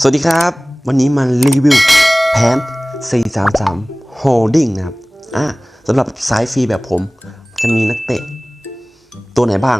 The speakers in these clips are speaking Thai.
สวัสดีครับ วันนี้มารีวิวแผน433 Holding นะครับอะสำหรับสายฟรีแบบผม จะมีนักเตะ ตัวไหนบ้าง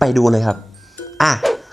ไปดูเลยครับ อะ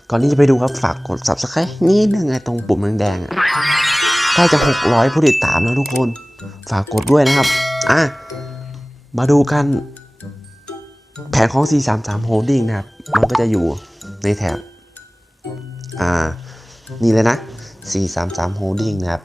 ก่อนที่จะไปดูครับ ฝากกด Subscribe นี่นึงไงตรงปุ่มแดงๆอะใกล้จะ 600 ผู้ติดตามแล้วทุกคน ฝากกดด้วยนะครับ อะ มาดูกัน แผนของ 433 Holding นะครับ มันก็จะอยู่ในแถบ อ่านี่เลยนะ 433 Holding นะครับ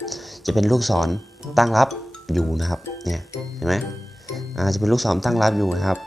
จะเป็นลูกศรตั้งรับอยู่นะครับ เนี่ย เห็นไหมอ่า จะเป็นลูกศรตั้งรับอยู่นะครับ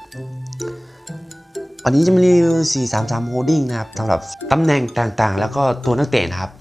วันนี้จะมารีวิว 433 Holding นะครับสำหรับตำแหน่งต่างๆ แล้วก็ตัวนักเตะนะครับ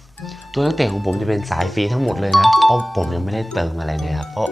ตัวนักเตะของผมจะเป็นสายฟรีทั้งหมดเลยนะ เพราะผมยังไม่ได้เติมอะไรเลยครับ เพราะ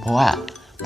เพราะว่า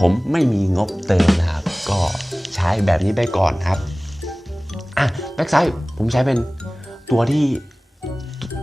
ผมไม่มีงบเติมนะครับ ก็ใช้แบบนี้ไปก่อนครับ อะ แบ็กไซด์ผมใช้เป็นตัวที่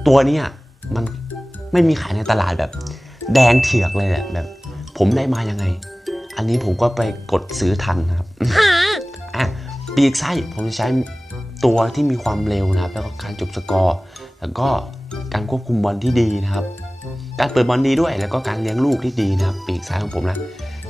ตัวนี้มันไม่มีขายในตลาดแบบ แดงเถือกเลยแหละแบบ ผมได้มายังไง อันนี้ผมก็ไปกดซื้อทันนะครับอะปีกซ้ายผมจะใช้ตัวที่มีความเร็วนะครับ แล้วก็การจบสกอร์ แล้วก็การควบคุมบอลที่ดีนะครับ การเปิดบอลดีด้วย แล้วก็การเลี้ยงลูกที่ดีนะครับ ปีกซ้ายของผมนะ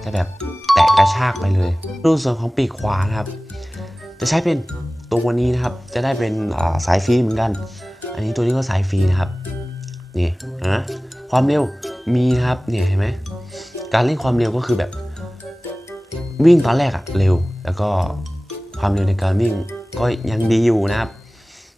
จะแบบแตะกระชากไปเลยรูปส่วนของปีกขวานะครับ จะใช้เป็นตัวนี้นะครับ จะได้เป็นสายฟรีเหมือนกัน อันนี้ตัวนี้ก็สายฟรีนะครับ นี่นะความเร็วมีนะครับเนี่ยเห็นไหมการเล่นความเร็วก็คือแบบวิ่งตอนแรกอะเร็ว แล้วก็ความเร็วในการวิ่งก็ยังดีอยู่นะครับ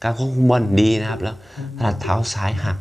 การควบคุมบอลดีนะครับแล้วถนัดเท้าซ้ายหัก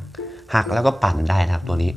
หักแล้วก็ปั่นได้นะครับตัวนี้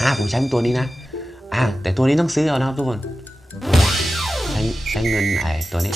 อ่าผมใช้เป็นตัวนี้นะอ่าแต่ตัวนี้ต้องซื้อเอานะครับทุกคนใช้ใช้เงินไอ้ตัวนี้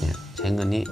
เนี่ยใช้เงินนี้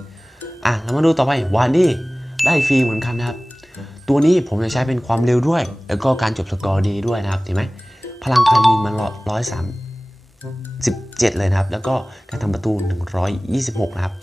อะเรามาดูต่อไปวานดี้ ได้ฟรีเหมือนกันนะครับ ตัวนี้ผมจะใช้เป็นความเร็วด้วย แล้วก็การจบสกอร์ดีด้วยนะครับเห็นไหมพลังการยิงมันร้อยสามสิบเจ็ดเลยนะครับ แล้วก็การทำประตู 126 นะครับ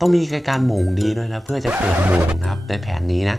ต้องมีการหม่งดีด้วยนะ เพื่อจะเกิดหม่งนะครับ ในแผนนี้นะ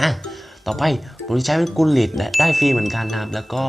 อะต่อไปผมจะใช้เป็นกุลลิดได้ฟรีเหมือนกันนะครับ แล้วก็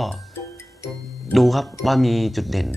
ดูครับว่ามีจุดเด่น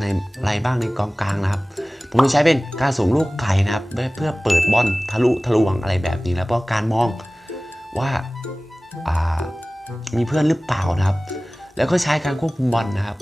ในอะไรบ้างในกองกลางนะครับ ผมจะใช้เป็นการส่งลูกไก่นะครับเพื่อเปิดบอลทะลุทะลวงอะไรแบบนี้ แล้วก็การมองว่าามีเพื่อนหรือเปล่านะครับ แล้วก็ใช้การควบคุมบอลนะครับ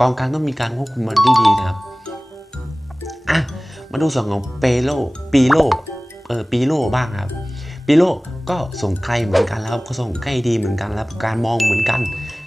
กองกลางต้องมีการควบคุมบอลที่ดีนะครับอะมาดูส่วนของเปโลปีโลเออปีโลบ้างครับปีโลก็ส่งไกลเหมือนกันแล้วก็ส่งใกล้ดีเหมือนกันแล้วการมองเหมือนกัน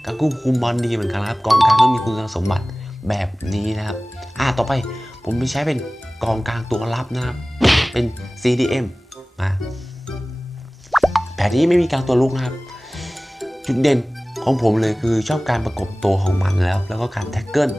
การควบคุมบอลดีเหมือนกันนะครับกองกลางต้องมีคุณสมบัติแบบนี้นะครับ อะต่อไป ผมไปใช้เป็นกองกลางตัวรับนะครับ เป็น CDM มาแผนนี้ไม่มีการตัวลุกนะครับ จุดเด่นของผมเลยคือชอบการประกบตัวของมันแล้ว แล้วก็การแท็กเกิล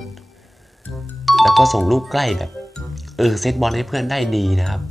แล้วก็ส่งลูกใกล้แบบเออเซตบอลให้เพื่อนได้ดีนะครับ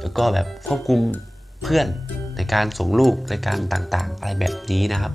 แล้วก็แบบควบคุมเพื่อนในการส่งลูกในการต่างๆ อะไรแบบนี้นะครับ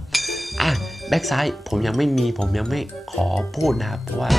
อะแบ็กซ้ายผมยังไม่มีผมยังไม่ขอพูดนะครับเพราะว่า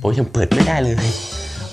ผมยังเปิดไม่ได้เลย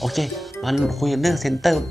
โอเค มันคุยเรื่องเซนเตอร์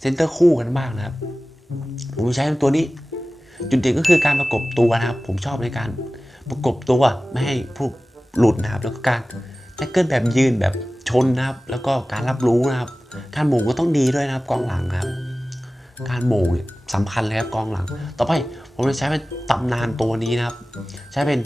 เซนเตอร์คู่กันบ้างนะครับ ผมใช้ตัวนี้ จุดเด่นก็คือการประกบตัวนะครับ ผมชอบในการประกบตัวไม่ให้ผู้หลุดนะครับ แล้วก็การแท็กเกิลแบบยืนแบบชนนะครับ แล้วก็การรับรู้นะครับ การหม่งก็ต้องดีด้วยนะครับกองหลังครับ การหม่งเนี่ยสำคัญเลยครับกองหลัง ต่อไปผมจะใช้เป็นตำนานตัวนี้นะครับ ใช้เป็น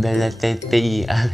เบลเตตีอะไร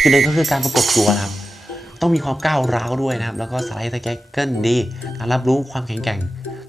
จุดเด่นก็คือการประกบตัวนะครับ ต้องมีความก้าวร้าวด้วยนะครับ แล้วก็สไลด์ตะแกเกิลดีการรับรู้ความแข็งแกร่ง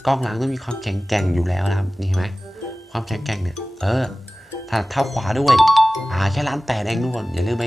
กล้องหลังต้องมีความแข็งแกร่งอยู่แล้วนะครับนี่เห็นไหมความแข็งแกร่งเนี่ยเออถ้าเท้าขวาด้วยอ่าแค่ร้านแปดเองทุกคนอย่าลืมไป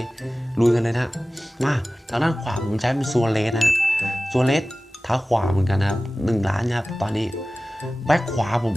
ลุยกันเลยนะมาทางด้านขวาผมใช้เป็นซัวเลสนะซัวเลสเท้าขวาเหมือนกันนะครับหนึ่งล้านนะครับตอนนี้แบ็คขวาผม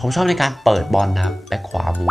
ผมชอบในการเปิดบอลนะครับแบ็คขวาผม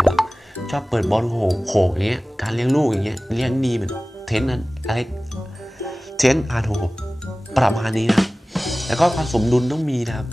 ชอบเปิดบอลโหโขอย่างเงี้ยการเลี้ยงลูกอย่างเงี้ยเลี้ยงดีเหมือนเทนนั้นอะไร เทนอาโทประมาณนี้นะแล้วก็ความสมดุลต้องมีนะครับ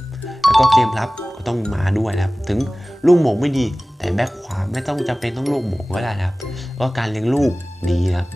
แล้วก็เกมรับก็ต้องมาด้วยนะครับ ถึงลูกหมงไม่ดี แต่แบ็คขวาไม่ต้องจำเป็นต้องลูกหมงก็ได้นะครับ ก็การเลี้ยงลูกดีนะครับ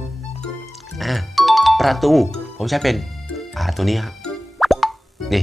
อะประตูผมใช้เป็นอ่าตัวนี้ครับนี่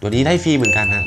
ตัวนี้ได้ฟรีเหมือนกันนะ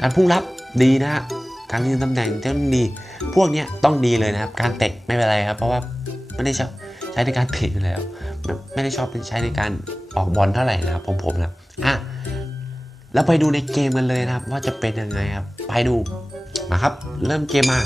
การพุ่งรับดีนะฮะการยืนตำแหน่งต้องดี พวกเนี้ยต้องดีเลยนะครับ การเตะไม่เป็นไรครับ เพราะว่าไม่ได้ชอบ ใช้ในการเตะอยู่แล้วไม่ได้ชอบใช้ในการออกบอลเท่าไหร่นะครับผมผมนะอะแล้วไปดูในเกมกันเลยนะครับ ว่าจะเป็นยังไงครับไปดูมาครับ เริ่มเกมมา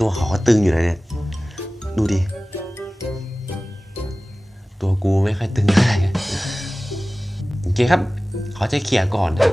ตัวเขาตึงอยู่นะเนี่ยดูดิตัวกูไม่ค่อยตึงเท่าไหร่โอเคครับ เขาจะเขี่ยก่อนนะ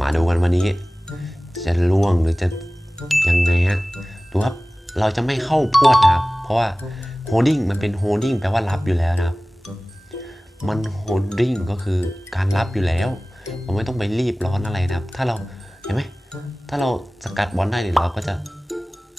มาดูกันวันนี้ จะล่วงหรือจะ ยังไงฮะดูครับเราจะไม่เข้าพวดนะครับ เพราะว่าโฮดดิ้งมันเป็นโฮดดิ้งแปลว่ารับอยู่แล้วนะครับ มันโฮดดิ้งก็คือการรับอยู่แล้วเราไม่ต้องไปรีบร้อนอะไรนะครับ ถ้าเราเห็นไหมถ้าเราสกัดบอลได้เนี่ยเราก็จะ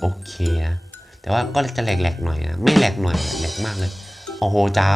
โอเคนะ แต่ว่าก็จะแหลกๆหน่อยนะไม่แหลกหน่อยแหลกมากเลย โอ้โหจ้า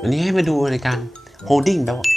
วันนี้ให้มาดูในการโฮดดิ้งแบบว่า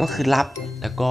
ก็คือรับแล้วก็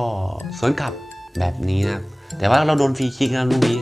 สวนกลับ แบบนี้นะ แต่ว่าเราโดนฟรีคิกนะลูกนี้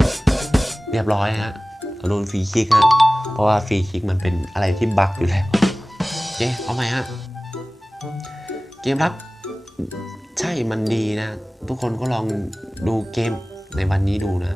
เรียบร้อยฮะเราโดนฟรีคิกฮะเพราะว่าฟรีคิกมันเป็นอะไรที่บั๊กอยู่แล้วโอเคเอาใหม่ฮะ เกมรับ ใช่มันดีนะ ทุกคนก็ลองดูเกมในวันนี้ดูนะ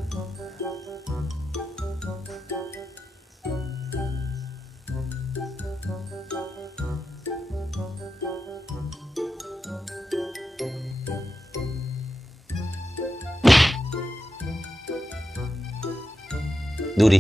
ดูดิ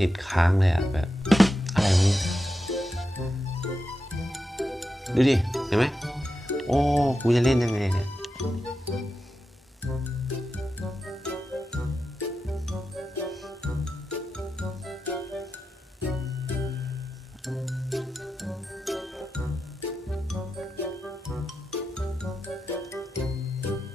น็ตค้างเลยอะแบบ อะไรวะเนี่ยดูดิ เห็นไหม โอ้ กูจะเล่นยังไงเนี่ย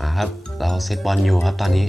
มาครับ เราเซตบอลอยู่ครับตอนนี้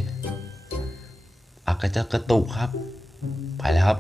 ก็จะกระตุกครับ ไปแล้วครับ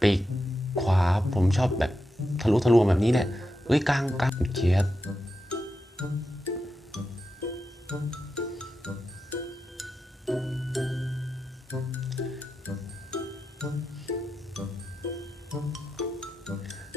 ปีกขวาผมชอบแบบทะลุทะลวงแบบนี้แหละเฮ้ยกลางกลางเคครับ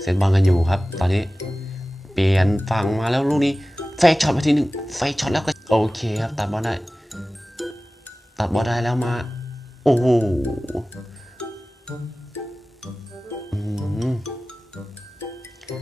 เซตบอลกันอยู่ครับ ตอนนี้ เปลี่ยนฝั่งมาแล้วลูกนี้เฟช็อตมาทีหนึ่งเฟช็อตแล้วก็โอเคครับตัดบอลได้ ตัดบอลได้แล้วมา โอ้โหอืม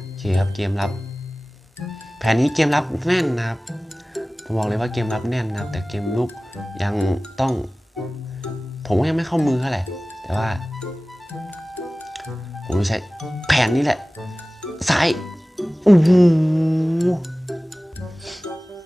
โอเคครับเกมรับ แผนนี้เกมรับแน่นนะครับผมบอกเลยว่าเกมรับแน่นนะครับ แต่เกมลุกยังต้อง ผมก็ยังไม่เข้ามือเท่าไหร่แต่ว่า ผมจะใช้แผนนี้แหละซ้ายโอ้โห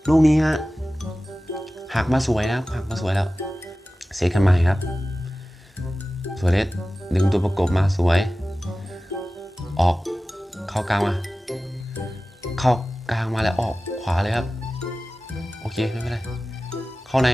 ลูกนี้ฮะหักมาสวยนะครับหักมาสวยแล้ว เซตขึ้นมาอีกครับสวยเลสดึงตัวประกบมาสวย ออกเข้ากลางมา เข้ากลางมาแล้วออกขวาเลยครับ โอเคไม่เป็นไรเข้าใน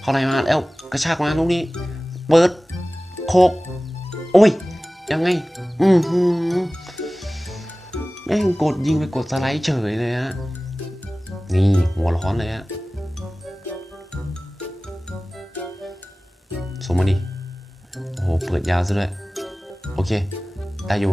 เข้าในมาแล้วกระชากมาลูกนี้ เปิดโคกโอ้ย ยังไง อือหือแม่งกดยิงไปกดสไลด์เฉยเลยฮะนี่หัวร้อนเลยฮะ มาดิโอ้โห เปิดยาวซะด้วย โอเค ได้อยู่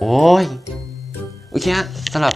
โอ้ย โอเคฮะสำหรับ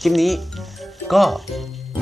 คลิปนี้ก็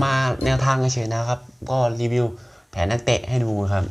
มาแนวทางเฉยนะครับ ก็รีวิวแผนนักเตะให้ดูครับ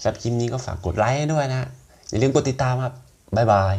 สำหรับคลิปนี้ก็ฝากกดไลค์ด้วยนะ อย่าลืมกดติดตามครับ บ๊ายบาย